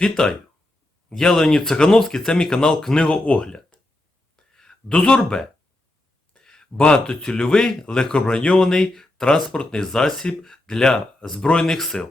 Вітаю! Я Леонід Цихановський, це мій канал Книгоогляд. Дозор Б. Багатоцільовий легкоброньований транспортний засіб для Збройних сил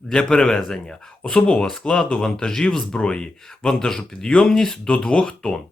для перевезення особового складу, вантажів, зброї, вантажопідйомність до 2 тонн.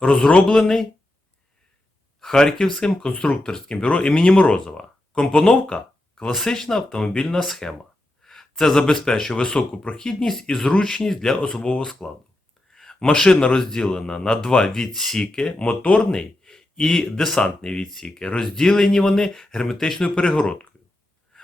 Розроблений Харківським конструкторським бюро імені Морозова. Компоновка класична автомобільна схема. Це забезпечує високу прохідність і зручність для особового складу. Машина розділена на два відсіки моторний і десантний відсіки. Розділені вони герметичною перегородкою.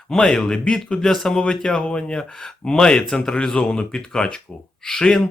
Має лебідку для самовитягування, має централізовану підкачку шин,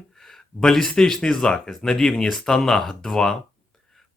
балістичний захист на рівні станаг 2.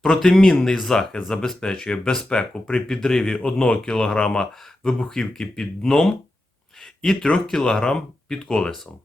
Протимінний захист забезпечує безпеку при підриві 1 кг вибухівки під дном і 3 кг під колесом.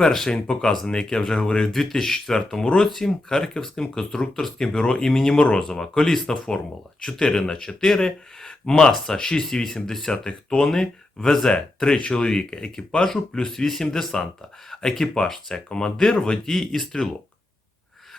Вперше він показаний, як я вже говорив, у 2004 році Харківським конструкторським бюро імені Морозова. Колісна формула 4х4, маса 6,8 тонни, везе 3 чоловіки екіпажу плюс 8 десанта. Екіпаж це командир, водій і стрілок.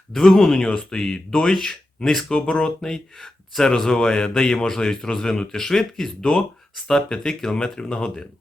Двигун у нього стоїть Deutsch, низькооборотний. Це розвиває, дає можливість розвинути швидкість до 105 км на годину.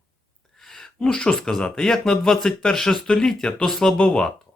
Ну, що сказати, як на 21 століття, то слабовато.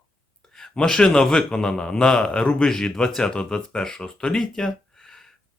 Машина виконана на рубежі 20-21 століття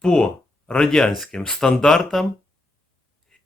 по радянським стандартам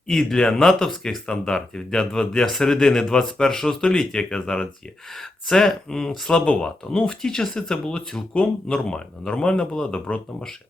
і для натовських стандартів, для, для середини 21 століття, яке зараз є, це м, слабовато. Ну, в ті часи це було цілком нормально. Нормальна була добротна машина.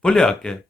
Поляки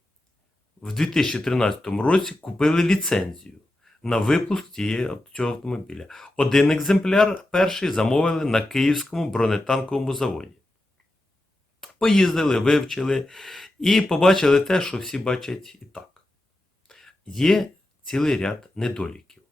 в 2013 році купили ліцензію на випуск цього автомобіля. Один екземпляр перший замовили на Київському бронетанковому заводі. Поїздили, вивчили і побачили те, що всі бачать і так. Є цілий ряд недоліків.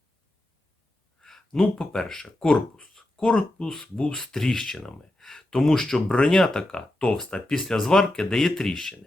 Ну, по-перше, корпус. Корпус був з тріщинами, тому що броня така товста після зварки дає тріщини.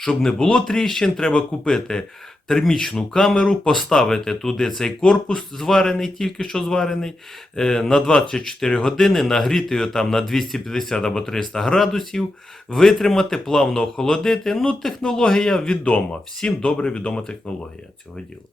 Щоб не було тріщин, треба купити термічну камеру, поставити туди цей корпус зварений, тільки що зварений, е, на 24 години, нагріти його там на 250 або 300 градусів, витримати, плавно охолодити. Ну, технологія відома. Всім добре відома технологія цього діла.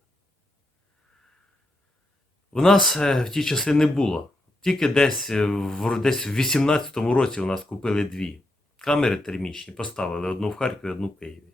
У нас е, в ті часи не було. Тільки десь е, десь в 18-му році у нас купили дві камери термічні, поставили одну в Харкові, одну в Києві.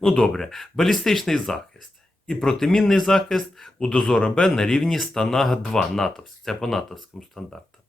Ну добре, балістичний захист і протимінний захист у дозора Б на рівні Станага 2 натовськ, це по натовським стандартам.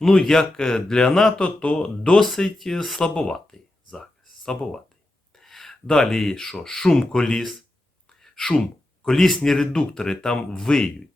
Ну, як е, для НАТО, то досить е, слабоватий захист. Слабоватий. Далі що? Шум коліс. Шум. Колісні редуктори там виють.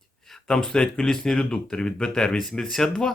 Там стоять колісні редуктори від БТР-82.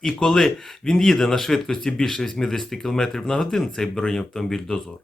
І коли він їде на швидкості більше 80 км на годину, цей бронеавтомобіль дозор,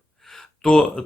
то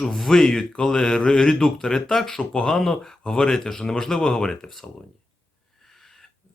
виють коли редуктори так, що погано говорити, що неможливо говорити в салоні.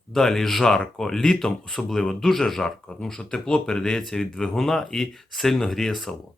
Далі жарко, літом особливо дуже жарко, тому що тепло передається від двигуна і сильно гріє салон.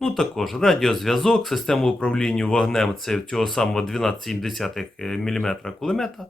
Ну також радіозв'язок, система управління вогнем це цього самого 12,7 мм кулемета.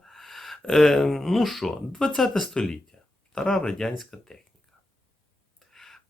Е, ну що, 20 століття, стара радянська техніка.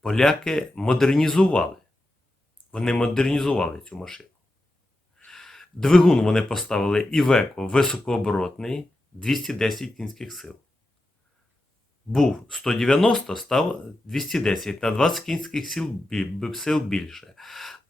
Поляки модернізували. Вони модернізували цю машину. Двигун вони поставили Івеко високооборотний 210 кінських сил. Був 190, став 210 на 20 кінських сил, сил більше.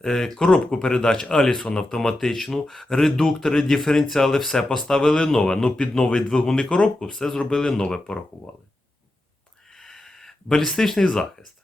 Е, Коробку передач Алісон автоматичну, редуктори, диференціали, все поставили нове. Ну, під новий двигун і коробку все зробили нове, порахували. Балістичний захист.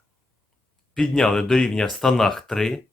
Підняли до рівня станах 3.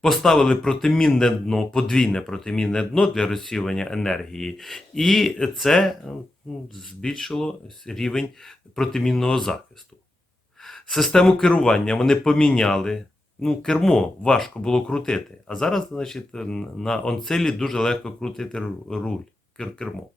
Поставили протимінне дно, подвійне протимінне дно для розсіювання енергії, і це збільшило рівень протимінного захисту. Систему керування вони поміняли. Ну, кермо важко було крутити. А зараз, значить, на онцелі дуже легко крутити руль, кермо.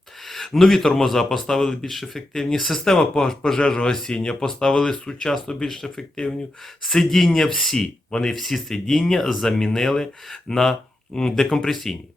Нові тормоза поставили більш ефективні. Система пож- пожежогасіння поставили сучасно більш ефективну. Сидіння всі, вони всі сидіння замінили на декомпресійні.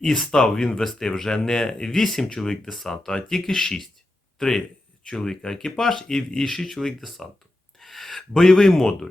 І став він вести вже не 8 чоловік десанту, а тільки 6. 3 чоловіка екіпаж і 6 чоловік десанту. Бойовий модуль.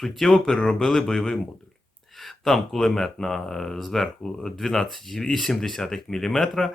Суттєво переробили бойовий модуль. Там кулемет на, е, зверху 12,7 мм.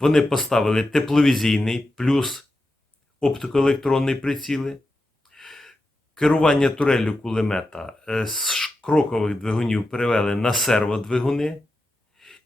Вони поставили тепловізійний плюс оптикоелектронний приціли. Керування туреллю кулемета е, з крокових двигунів перевели на серводвигуни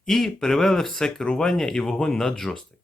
і перевели все керування і вогонь на джойстик.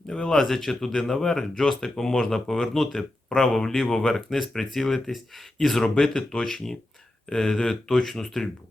Не вилазячи туди наверх, джойстиком можна повернути вправо-вліво, вверх-вниз, прицілитись і зробити точні, е, точну стрільбу. Е,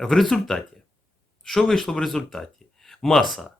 в результаті, що вийшло в результаті? Маса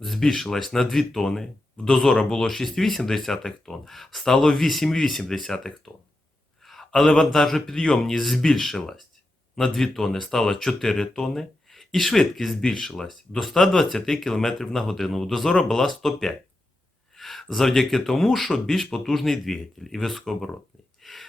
збільшилась на 2 тони. В дозора було 6,8 тонн, стало 8,8 тонн. Але вантажопідйомність збільшилась на 2 тонни, стало 4 тонни. І швидкість збільшилась до 120 км на годину. У дозора була 105. Завдяки тому, що більш потужний двигатель і високооборотний.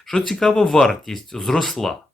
Що цікаво, вартість зросла.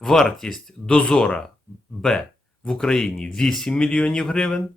Вартість дозора Б в Україні 8 мільйонів гривень,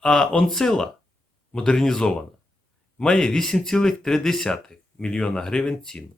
а онцила модернізована має 8,3 мільйона гривень ціну.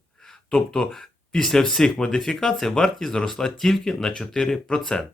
Тобто після всіх модифікацій вартість зросла тільки на 4%.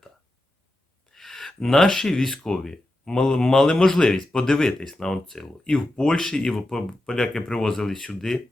Наші військові мали- можливість подивитись на онцилу. І в Польщі, і в поляки привозили сюди.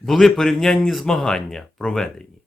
Були порівнянні змагання проведені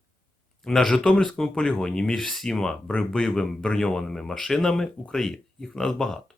на Житомирському полігоні між всіма бойовими броньованими машинами України. Їх у нас багато.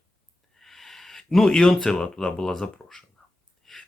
Ну і онцила туди була запрошена.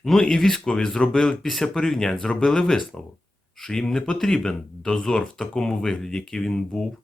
Ну і військові зробили після порівнянь зробили висновок, що їм не потрібен дозор в такому вигляді, який він був.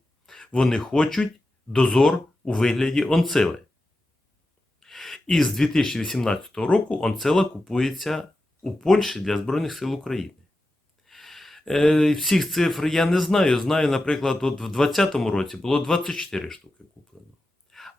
Вони хочуть дозор у вигляді онцили. І з 2018 року онцила купується у Польщі для Збройних сил України. Е, Всіх цифр я не знаю. Знаю, наприклад, от в 2020 році було 24 штуки куплено.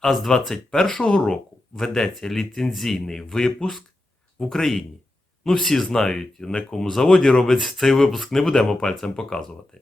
А з 2021 року ведеться ліцензійний випуск в Україні. Ну, всі знають, на якому заводі робиться цей випуск, не будемо пальцем показувати.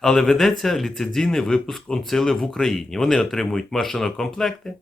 Але ведеться ліцензійний випуск онцили в Україні. Вони отримують машинокомплекти.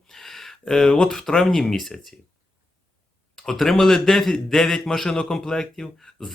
Е, От в травні місяці отримали 9, 9 машинокомплектів,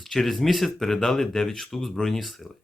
через місяць передали 9 штук Збройні сили.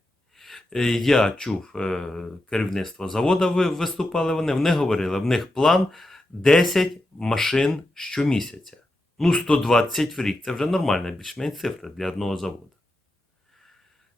Е, Я чув е, керівництво заводу, ви- виступали вони, вони говорили, в них план 10 машин щомісяця. Ну, 120 в рік. Це вже нормальна більш-менш цифра для одного заводу.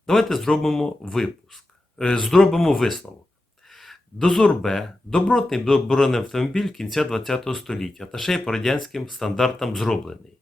Давайте зробимо випуск. Е, Зробимо висновок. Дозор Б добротний добронний автомобіль кінця ХХ століття та ще й по радянським стандартам зроблений.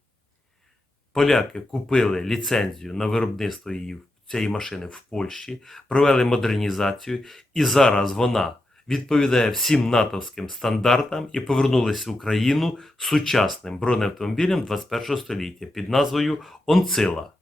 Поляки купили ліцензію на виробництво її, цієї машини в Польщі, провели модернізацію, і зараз вона відповідає всім натовським стандартам і повернулась в Україну сучасним бронеавтомобілем 21 століття під назвою Онцила.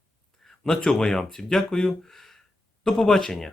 На цьому я вам всім дякую. До побачення!